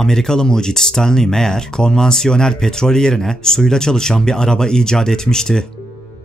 Amerikalı mucit Stanley Meyer, konvansiyonel petrol yerine suyla çalışan bir araba icat etmişti.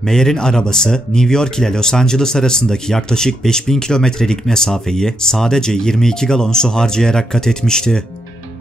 Meyer'in arabası New York ile Los Angeles arasındaki yaklaşık 5000 kilometrelik mesafeyi sadece 22 galon su harcayarak kat etmişti.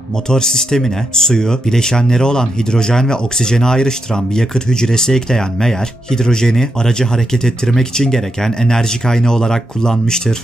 Motor sistemine suyu, bileşenleri olan hidrojen ve oksijeni ayrıştıran bir yakıt hücresi ekleyen Meyer, hidrojeni aracı hareket ettirmek için gereken enerji kaynağı olarak kullanmıştır.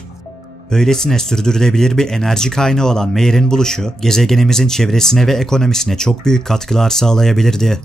Böylesine sürdürülebilir bir enerji kaynağı olan Meyer'in buluşu, gezegenimizin çevresine ve ekonomisine çok büyük katkılar sağlayabilirdi.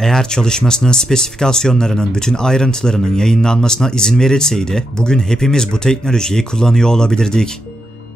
Eğer çalışmasının spesifikasyonlarının bütün ayrıntılarının yayınlanmasına izin verilseydi, bugün hepimiz bu teknolojiyi kullanıyor olabilirdik.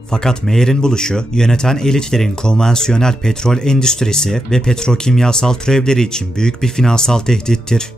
Fakat Meyer'in buluşu, yöneten elitlerin konvansiyonel petrol endüstrisi ve petrokimyasal türevleri için büyük bir finansal tehdittir.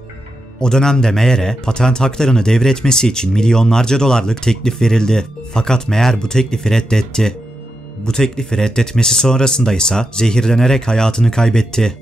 O dönemde Meyer'e patent haklarını devretmesi için milyonlarca dolarlık teklif verildi. Fakat Meyer bu teklifi reddetti. Bu teklifi reddetmesi sonrasında ise zehirlenerek hayatını kaybetti.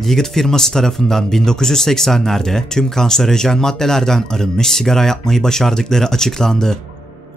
Liggett firması tarafından 1980'lerde tüm kanserojen maddelerden arınmış sigara yapmayı başardıkları açıklandı.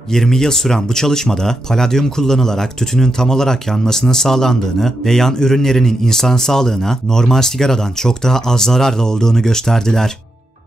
20 yıl süren bu çalışmada paladyum kullanılarak tütünün tam olarak yanmasının sağlandığını ve yan ürünlerinin insan sağlığına normal sigaradan çok daha az zararlı olduğunu gösterdiler.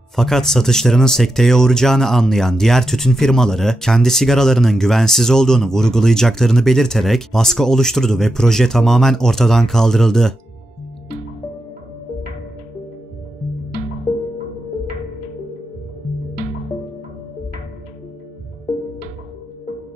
Fakat satışlarının sekteye uğrayacağını anlayan diğer tütün firmaları kendi sigaralarının güvensiz olduğunu vurgulayacaklarını belirterek baskı oluşturdu ve proje tamamen ortadan kaldırıldı.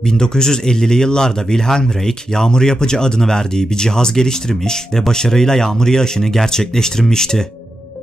1950'li yıllarda Wilhelm Reich yağmur yapıcı adını verdiği bir cihaz geliştirmiş ve başarıyla yağmur yağışını gerçekleştirmişti.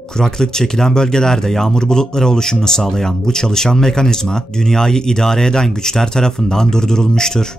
Kuraklık çekilen bölgelerde yağmur bulutları oluşumunu sağlayan bu çalışan mekanizma dünyayı idare eden güçler tarafından durdurulmuştur.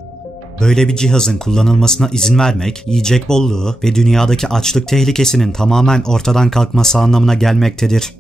Böyle bir cihazın kullanılmasına izin vermek, yiyecek bolluğu ve dünyadaki açlık tehlikesinin tamamen ortadan kalkması anlamına gelmektedir.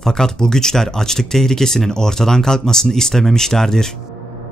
Fakat bu güçler açlık tehlikesinin ortadan kalkmasını istememişlerdir.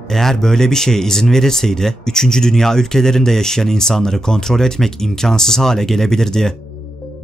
Eğer böyle bir şeye izin verilseydi, 3. dünya ülkelerinde yaşayan insanları kontrol etmek imkansız hale gelebilirdi.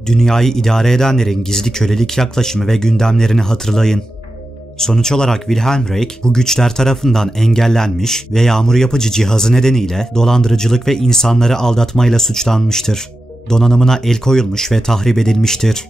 Dünyayı idare edenlerin gizli kölelik yaklaşımı ve gündemlerini hatırlayın. Sonuç olarak Wilhelm Reich bu güçler tarafından engellenmiş ve yağmur yapıcı cihazı nedeniyle dolandırıcılık ve insanları aldatmayla suçlanmıştır. Donanımına el koyulmuş ve tahrip edilmiştir.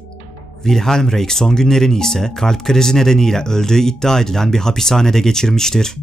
Wilhelm Reich son günlerini ise kalp krizi nedeniyle öldüğü iddia edilen bir hapishanede geçirmiştir.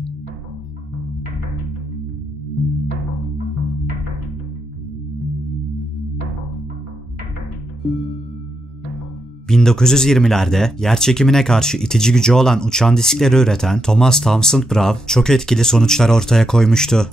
1920'lerde yer çekimine karşı itici gücü olan uçan diskleri üreten Thomas Thomson Brown çok etkili sonuçlar ortaya koymuştu.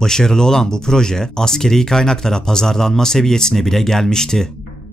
Başarılı olan bu proje askeri kaynaklara pazarlanma seviyesine bile gelmişti.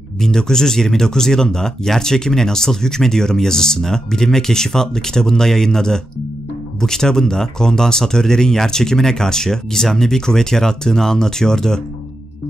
1929 yılında yer çekimine nasıl hükmediyorum yazısını Bilim ve Keşif adlı kitabında yayınladı. Bu kitabında kondansatörlerin yer çekimine karşı gizemli bir kuvvet yarattığını anlatıyordu.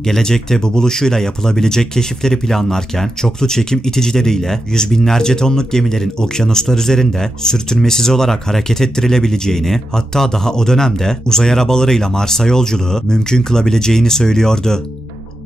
Gelecekte bu buluşuyla yapılabilecek keşifleri planlarken çoklu çekim iticileriyle yüz binlerce tonluk gemilerin okyanuslar üzerinde sürtünmesiz olarak hareket ettirilebileceğini hatta daha o dönemde uzay arabalarıyla Mars'a yolculuğu mümkün kılabileceğini söylüyordu.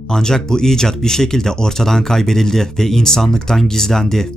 Ancak bu icat bir şekilde ortadan kaybedildi ve insanlıktan gizlendi.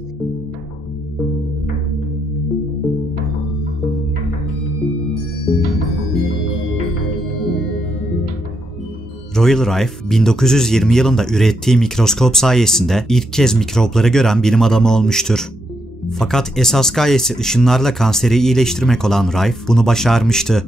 Royal Rife 1920 yılında ürettiği mikroskop sayesinde ilk kez mikropları gören bilim adamı olmuştur. Fakat esas gayesi ışınlarla kanseri iyileştirmek olan Rife bunu başarmıştı.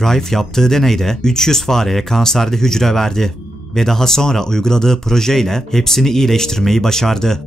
Rife yaptığı deneyde 300 fareye kanserde hücre verdi ve daha sonra uyguladığı projeyle hepsini iyileştirmeyi başardı.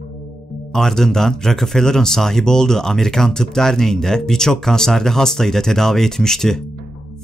Ardından Rockefeller'ın sahibi olduğu Amerikan Tıp Derneği'nde birçok kanserde hastayı da tedavi etmişti.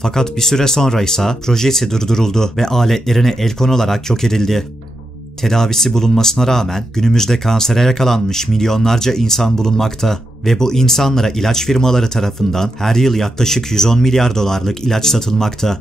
Fakat bir süre sonra ise projesi durduruldu ve aletlerine el konularak yok edildi. Tedavisi bulunmasına rağmen günümüzde kansere yakalanmış milyonlarca insan bulunmakta ve bu insanlara ilaç firmaları tarafından her yıl yaklaşık 110 milyar dolarlık ilaç satılmakta.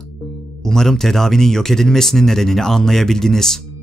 Umarım tedavinin yok edilmesinin nedenini anlayabildiniz.